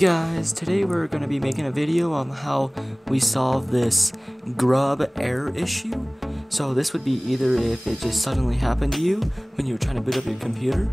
guys, today we're going to be making a video on how we solve this grub error issue. So this would be either if it just suddenly happened to you when you were trying to boot up your computer,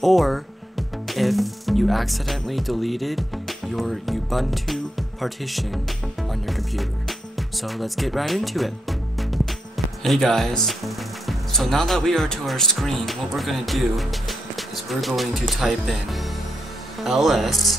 or if you accidentally deleted your Ubuntu partition on your computer. So let's get right into it. Hey guys, so now that we are to our screen, what we're going to do is we're going to type in ls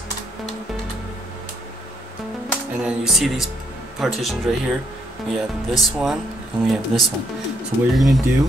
and then you see these partitions right here. We have this one and we have this one. So what you're gonna do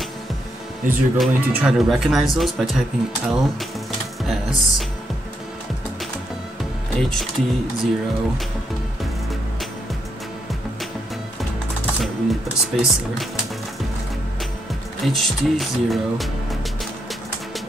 is you're going to try to recognize those by typing ls hd0 sorry we need to put a space there. Hd0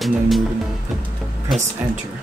and then we're gonna put, press enter.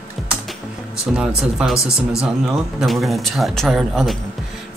So now it says file system is unknown, then we're going to try another one.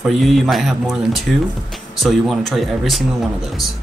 For you, you might have more than two, so you want to try every single one of those.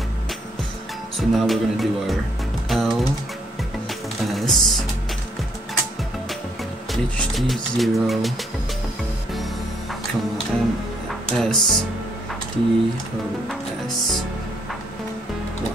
So now we're going to do our ls hd0 comma ms dos 1.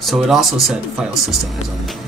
So it also said file system is unknown.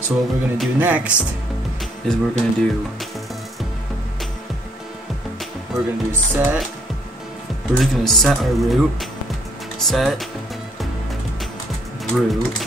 So what we're going to do next is we're gonna do we're gonna do set. We're just gonna set our root. Set. Root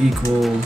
equal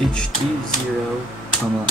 hd0 comma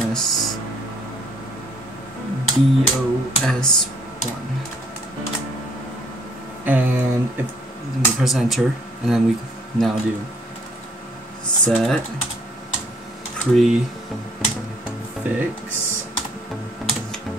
ms dos 1 and if we press enter and then we now do set prefix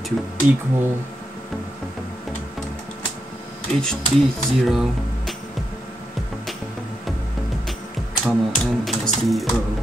to equal hd0 comma msdo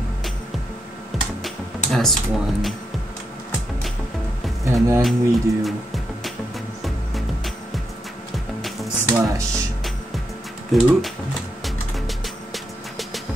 s1 and then we do slash boot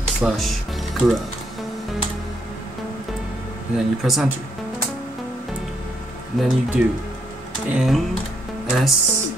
slash grub. And then you press enter. And then you do in s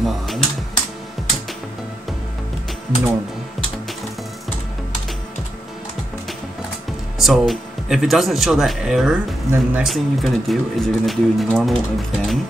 mod normal. So if it doesn't show that error, then the next thing you're gonna do is you're gonna do normal again.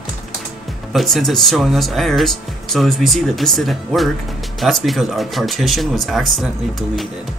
But since it's showing us errors, so as we see that this didn't work, that's because our partition was accidentally deleted.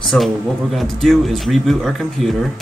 So what we're going to do is reboot our computer.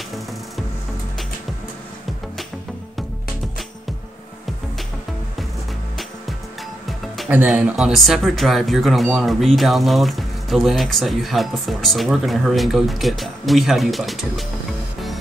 And then on a separate drive, you're going to want to re-download the Linux that you had before. So we're going to hurry and go get that. We had Ubuntu.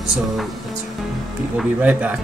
So we'll be right back.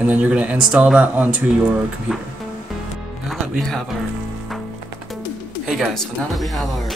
And then you're going to install that onto your computer. Now that we have our... Hey guys, so now that we have our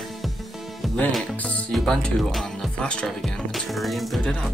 Linux Ubuntu on the flash drive again, let's hurry and boot it up.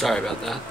Sorry about that.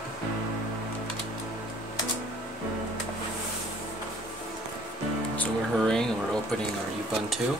So we're hurrying and we're opening our Ubuntu.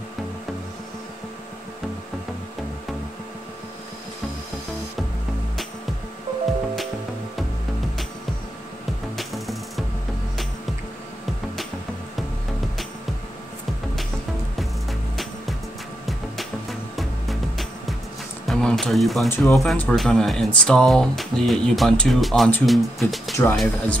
And once our Ubuntu opens, we're going to install the Ubuntu onto the drive as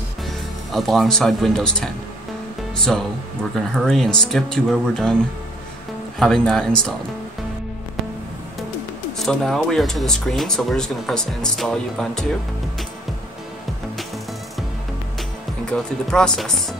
alongside Windows 10. So we're going to hurry and skip to where we're done having that installed. So now we are to the screen, so we're just going to press install Ubuntu and go through the process.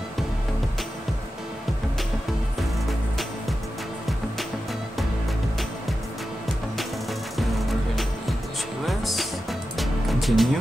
Continue.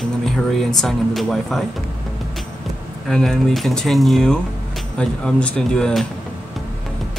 And let me hurry and sign into the Wi-Fi. and then we continue. I, I'm just gonna do a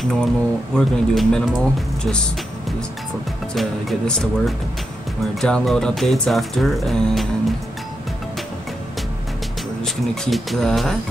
normal. We're gonna do a minimal, just, just for to get this to work. We're gonna download updates after, and we're just gonna keep that.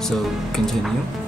So continue.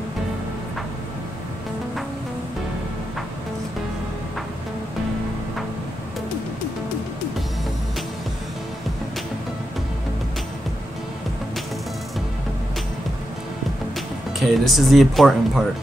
Okay, this is the important part.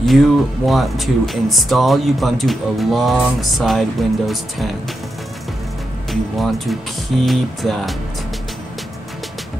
You want to install Ubuntu alongside Windows 10. You want to keep that.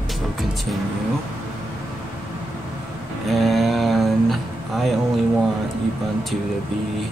So continue. And I only want Ubuntu to be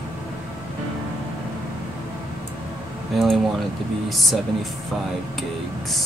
I only want it to be 75 gigs.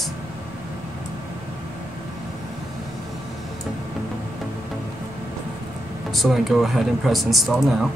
So then go ahead and press install now.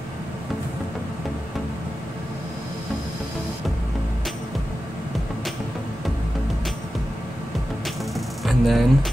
And then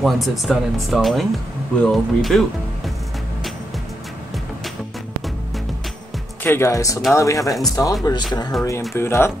once it's done installing, we'll reboot. Okay guys, so now that we have it installed, we're just gonna hurry and boot up.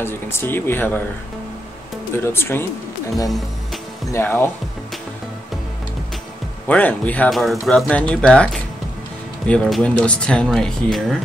As you can see, we have our boot up screen, and then now we're in. We have our grub menu back. We have our Windows 10 right here.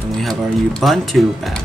And we have our Ubuntu back.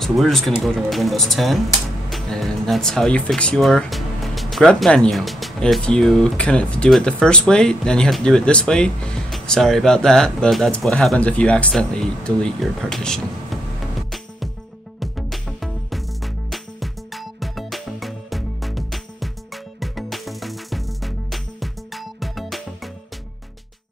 So we're just going to go to our Windows 10, and that's how you fix your grub menu. If you couldn't do it the first way, then you have to do it this way. Sorry about that, but that's what happens if you accidentally delete your partition.